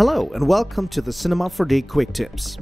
Hello and welcome to the Cinema 4D Quick Tips.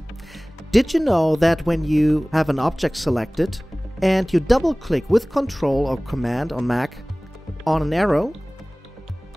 Did you know that when you have an object selected and you double click with Control or Command on Mac on an arrow,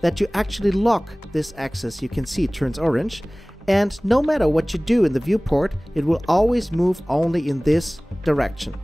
that you actually lock this axis, you can see it turns orange, and no matter what you do in the viewport, it will always move only in this direction.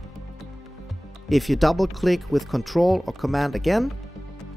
If you double click with Control or Command again,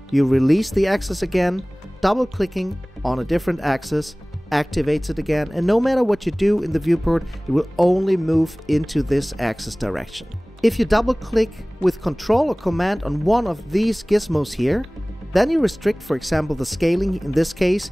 you release the axis again, double clicking on a different axis activates it again and no matter what you do in the viewport it will only move into this axis direction. If you double click with control or command on one of these gizmos here then you restrict for example the scaling in this case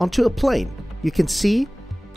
onto a plane. You can see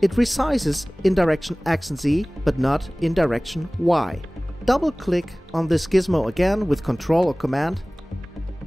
it resizes in direction X and Z but not in direction Y. Double click on this gizmo again with control or command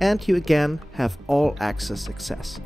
and you again have all axis access.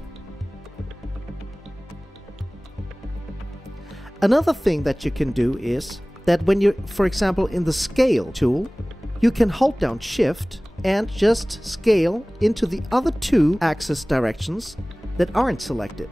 Another thing that you can do is that when you're, for example, in the scale tool, you can hold down shift and just scale into the other two axis directions that aren't selected.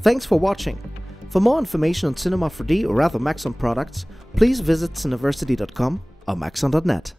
Thanks for watching. For more information on Cinema 4D or other Maxon products, please visit cineversity.com or maxon.net.